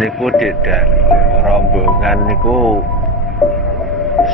niku dedan rombongan niku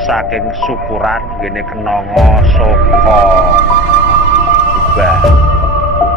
saking syukuran gini kenongo soko ubah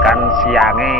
kan siange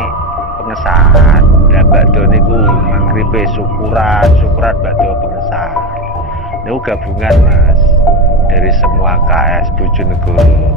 pengesahan dan bado niku mangkribe syukuran syukuran bado pengesahan. Niku gabungan mas dari semua KS Bojonegoro.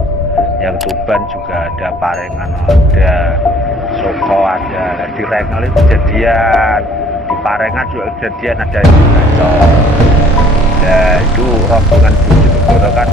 Yang Tuban juga ada Parengan ada Soko ada. Di Rengal itu kejadian di Parengan juga kejadian ada di Bacol ya itu rombongan Bojonegoro kan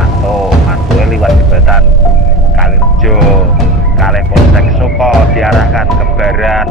mantu mantu liwat jembatan Kalirjo kalih Polsek Soko diarahkan ke barat.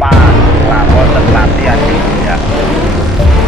Pas lapor latihan di ya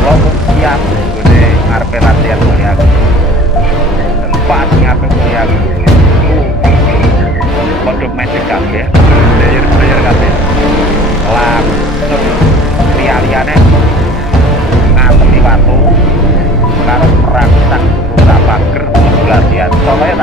lo siap gue ngarepe latihan mulia pas ngarepe mulia kodok medek kabeh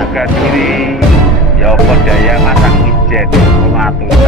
tak gadiri ya apa daya masang ijen pengatusan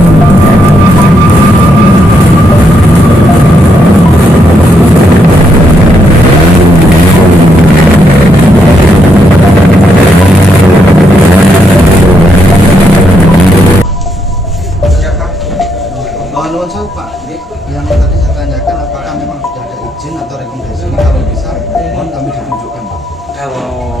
Oh, nuan saya Pak. Yang tadi saya tanyakan apakah memang sudah ada izin atau rekomendasi? Kalau bisa, mohon kami ditunjukkan Pak. Kalau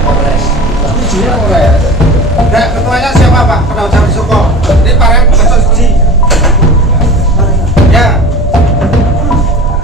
Polres. Izin ya Polres. Nah, ketuanya siapa Pak? Kenal Jam Suko. Ini Pak Rem Besok Suci. Ya.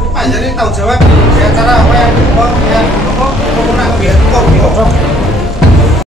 Ini Pak jadi tahu jawab di acara apa yang